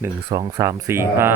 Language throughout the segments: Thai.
หนึ่งสองสามสี่ห้า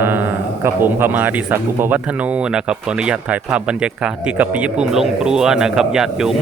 กับผมพมาดิศักดิ์อุปวัฒนูนะครับขออนุญาตถ่ายภาพบรรยากาศที่กับปิยภูมิลงครัวนะครับญาติโยม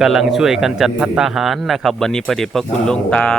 กำลังช่วยกันจัดพัตตาหารนะครับ วันนี้ประเดชพระคุณลงตา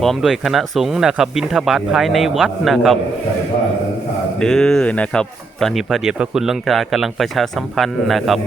พร้อมด้วยคณะสงฆ์นะครับ บิณฑบาตภายในวัดนะครับเด้อนะครับ ตอนนี้พระเดชพระคุณลงตากำลังประชาสัมพันธ์นะครับ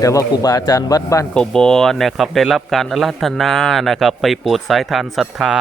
แต่ว่าครูบาอาจารย์วัดบ้านโกบอนะครับได้รับการอาราธนานะครับไปโปรดสายทานศรัทธา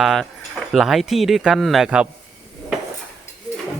หลายที่ด้วยกันนะครับ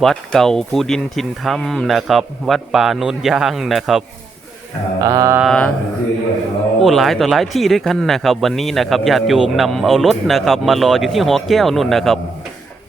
วัดเก่าภูดินทินธรรมนะครับ วัดป่าโนนยางนะครับอ่าโอ้หลายต่อหลายที่ด้วยกันนะครับ วันนี้นะครับญาติโยมนำเอารถนะครับ มารออยู่ที่หอแก้วนู่นนะครับ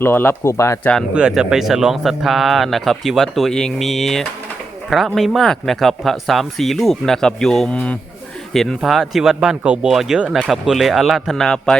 รอรับครูบาอาจารย์เพื่อจะไปฉลองศรัทธานะครับ ที่วัดตัวเองมี พระไม่มากนะครับ พระสามสี่รูปนะครับโยมเห็นพระที่วัดบ้านเก่าบัวเยอะนะครับก็เลยอาราธนาไป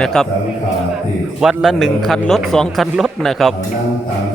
นะครับ วัดละหนึ่งคันรถสองคันรถนะครับ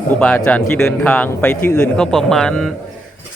ครูบาอาจารย์ที่เดินทางไปที่อื่นก็ประมาณ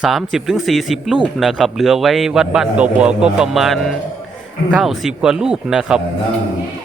30-40ถึงรูปนะครับ เหลือไว้วัดบ้านเก่าบัวก็ประมาณ 90 กว่ารูปนะครับ นั่ง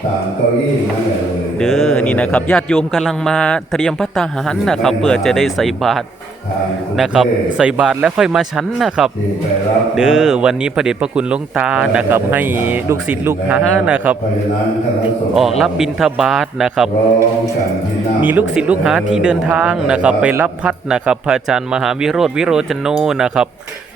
ตามเก้าอี้นั่นแหละเลยเด้อนี่นะครับญาติโยมกำลังมาเตรียมพัตตาหารนะครับ เพื่อจะได้ใส่บาตรทางกงเทพนะครับ ใส่บาตรแล้วค่อยมาฉันนะครับ ที่ไปรับเด้อวันนี้พระเดชพระคุณหลวงตานะครับ ให้ลูกศิษย์ลูกหานะครับ เพราะฉะนั้นคณะสงฆ์ออกรับบิณฑบาตนะครับร้องกันที่นั่งมีลูกศิษย์ลูกหาที่เดินทางนะครับ ไปรับพัดนะครับพระอาจารย์มหาวิโรธวิโรจโนนะครับ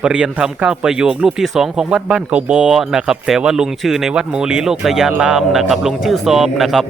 ปรเรียนทำข้าวประโยครูปที่สองของวัดบ้านเกาบอนะครับ แต่ว่าลงงชื่อในวัดมูลีโลกยารามนะครับ ลงชื่อสอบนะครับ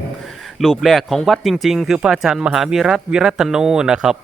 รูปแรกของวัดจริง ๆ คือพระอาจารย์มหาวิรัตวิรัตโนนะครับ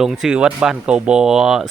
ลงชื่อวัดบ้านเกาบอ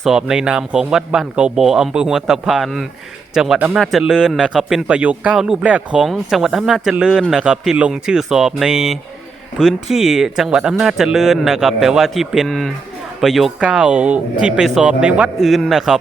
สอบในนามของวัดบ้านเกาบออำเภอหัวตะพานจังหวัดอำนาจเจริญนะครับ เป็นประโยคเก้ารูปแรกของจังหวัดอำนาจเจริญนะครับ ที่ลงชื่อสอบในพื้นที่จังหวัดอำนาจเจริญนะครับ แต่ว่าที่เป็นประโยคเก้าที่ไปสอบในวัดอื่นนะครับ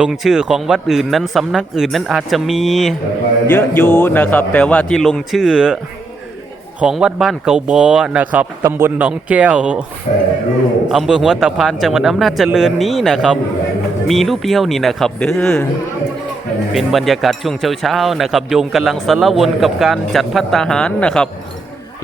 ลงชื่อของวัดอื่นนั้นสำนักอื่นนั้นอาจจะมีเยอะอยู่นะครับ แต่ว่าที่ลงชื่อของวัดบ้านเกาบอนะครับตำบลหนองแก้วอำเภอหัวตะพานจังหวัดอำนาจเจริญนี้นะครับ มีรูปเดียวนี่นะครับ เด้อเป็นบรรยากาศช่วงเช้าๆนะครับ โยมกำลังสละวนกับการจัดพัตตาหารนะครับ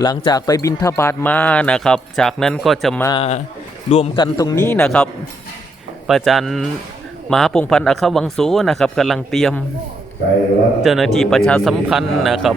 หลังจากไปบินทบาทมานะครับ จากนั้นก็จะมารวมกันตรงนี้นะครับ ประจัน มหาพงพันธ์อัครวังโสนะครับกำลังเตรียมเจ้าหน้าที่ประชาสัมพันธ์นะครับ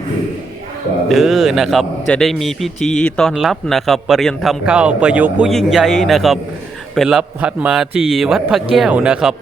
เด้อนะครับจะได้มีพิธีต้อนรับนะครับปรเรียนทำข้าวประโยคผู้ยิ่งใหญ่นะครับไปรับพัดมาที่วัดพระแก้วนะครับ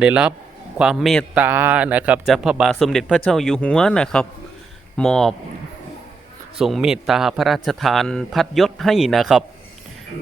ได้รับความเมตตานะครับจากพระบาทสมเด็จพระเจ้าอยู่หัวนะครับ มอบทรงเมตตาพระราชทานพัดยศให้นะครับ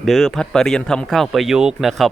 เด้อพัดปรเรียนทำข้าวประโยคนะครับ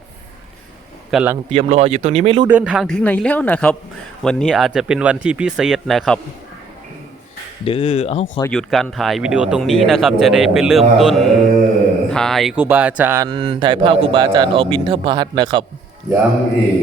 กำลังเตรียมรออยู่ตรงนี้ไม่รู้เดินทางถึงไหนแล้วนะครับ วันนี้อาจจะเป็นวันที่พิเศษนะครับเด้อเอาขอหยุดการถ่ายวิดีโอตรงนี้นะครับ จะได้ไปเริ่มต้นถ่ายครูบาอาจารย์ถ่ายภาพครูบาอาจารย์ออกบินทบาทนะครับ ย้ำอีก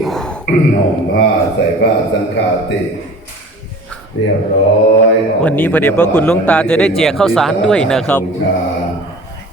ห่มผ้าใส่ผ้าสังฆาติเรียบร้อยวันนี้พระเดชพระคุณหลวงตาจะได้แจกข้าวสารด้วยนะครับ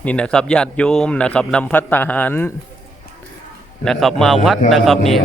นี่นะครับญาติโยมนะครับนำพัตตาหาร นะครับ มาวัดนะครับนี่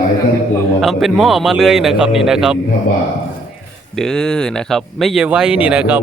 ทำเป็นหม้อมาเลยนะครับนี่นะครับเด้อนะครับ ไม่เยไว้นี่นะครับ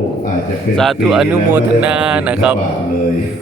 สาธุอนุโมทนานะครับย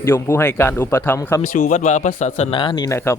โยมผู้ให้การอุปถัมภ์คำชูวัดวาพระศาสนานี่นะครับ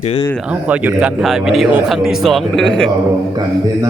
เด้อเอ้าขอหยุดการถ่ายวิดีโอครั้งที่สองเด้อ